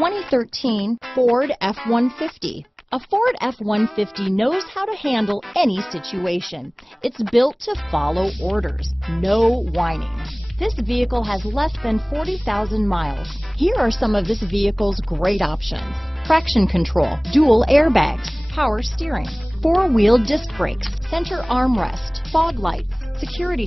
2013 Ford F-150. A Ford F-150 knows how to handle any situation. It's built to follow orders, no whining. This vehicle has less than 40,000 miles. Here are some of this vehicle's great options. Traction control, dual airbags, power steering, four-wheel disc brakes, center armrest, fog lights, security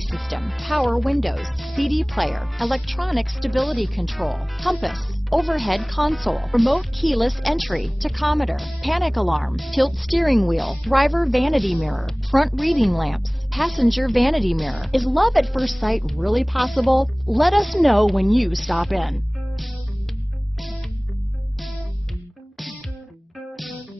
system, power windows, CD player, electronic stability control, compass, overhead console, remote keyless entry, tachometer, panic alarm, tilt steering wheel, driver vanity mirror, front reading lamps, passenger vanity mirror. Is love at first sight really possible? Let us know when you stop in.